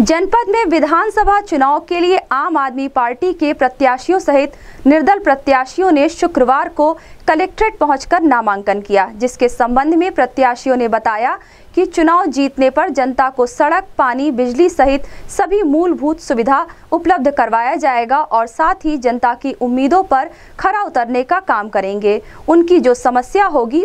जनपद में विधानसभा चुनाव के लिए आम आदमी पार्टी के प्रत्याशियों सहित निर्दल प्रत्याशियों ने शुक्रवार को कलेक्ट्रेट पहुंचकर नामांकन किया, जिसके संबंध में प्रत्याशियों ने बताया कि चुनाव जीतने पर जनता को सड़क, पानी, बिजली सहित सभी मूलभूत सुविधा उपलब्ध करवाया जाएगा और साथ ही जनता की उम्मीदों पर खरा उतरने का काम करेंगे। उनकी जो समस्या होगी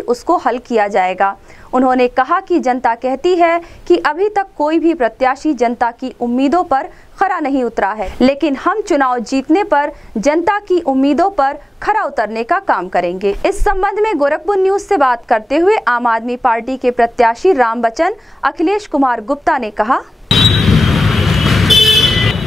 उसको हल किया जाएगा। उन्होंने कहा कि जनता कहती है कि अभी तक कोई भी प्रत्याशी जनता की उम्मीदों पर खरा नहीं उतरा है। लेकिन हम चुनाव जीतने पर जनता की उम्मीदों पर खरा उतरने का काम करेंगे। इस संबंध में गोरखपुर न्यूज़ से बात करते हुए आम आदमी पार्टी के प्रत्याशी राम बच्चन, अखिलेश कुमार गुप्ता ने कहा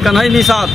कन्हई निषाद,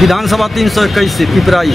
विधानसभा तीन सौ इक्कीस से पिपराई।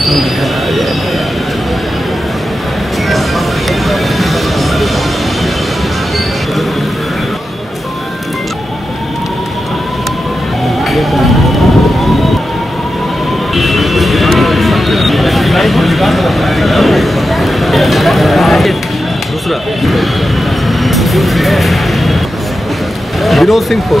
色線香に。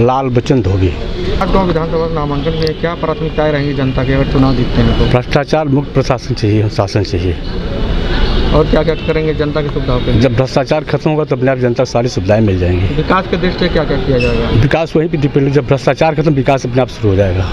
लाल बच्चन धोबी। गाँव विधानसभा नामांकन के क्या प्राथमिकताएँ रहेंगी जनता के? अगर चुनाव जीतते हैं तो। भ्रष्टाचार मुक्त प्रशासन चाहिए शासन चाहिए। और क्या क्या करेंगे जनता की सुविधाओं के जब भ्रष्टाचार खत्म होगा तो अपने आप जनता को सारी सुविधाएँ मिल जाएँगी। विकास के दृष्टि से क्या क्या किया जाएगा? विकास वहीं पर डिपेंड जब भ्रष्टाचार खत्म विकास अपने आप शुरू हो जाएगा।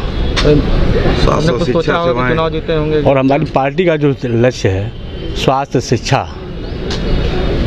चुनाव जीते होंगे? और हमारी पार्टी का जो लक्ष्य है स्वास्थ्य शिक्षा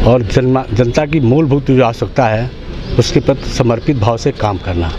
और जनमा जनता की मूलभूत जो आवश्यकता है उसके प्रति समर्पित भाव से काम करना।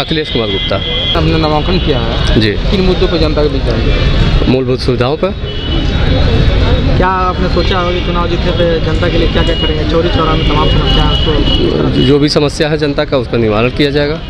अखिलेश कुमार गुप्ता। हमने नामांकन किया है। जी। किन मुद्दों पर जनता के बीच मूलभूत सुविधाओं पर? क्या आपने सोचा होगा कि चुनाव जीतने पे जनता के लिए क्या क्या करेंगे? चोरी चौरा में तमाम समस्या को किस तरह से जो भी समस्या है जनता का उसका निवारण किया जाएगा।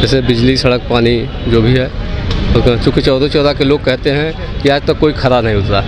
जैसे बिजली सड़क पानी जो भी है उसका चूँकि चौदह चौदह के लोग कहते हैं कि आज तक तो कोई खरा नहीं उतरा।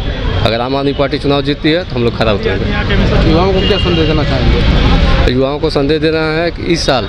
अगर आम आदमी पार्टी चुनाव जीतती है तो हम लोग खरा उतरेंगे। युवाओं को क्या संदेश देना चाहेंगे? युवाओं को संदेश देना है कि इस साल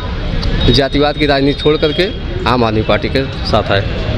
जातिवाद की राजनीति छोड़ करके आम आदमी पार्टी के साथ आए।